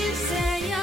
신세야.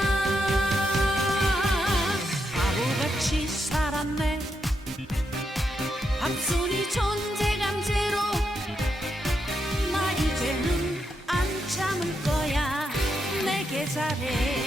바보같이 살았네. 밥순이 존재감 제로 나 이제는 안 참을 거야. 내게 잘해.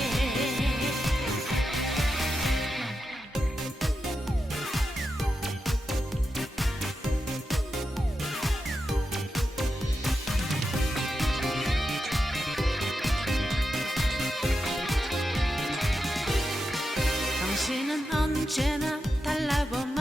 우리는 언제나 달라보만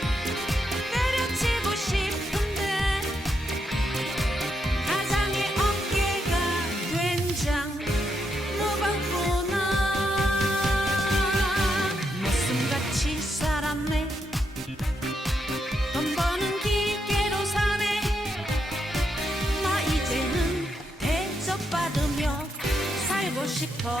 살고 싶어.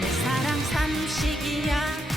내 사랑 삼식이야.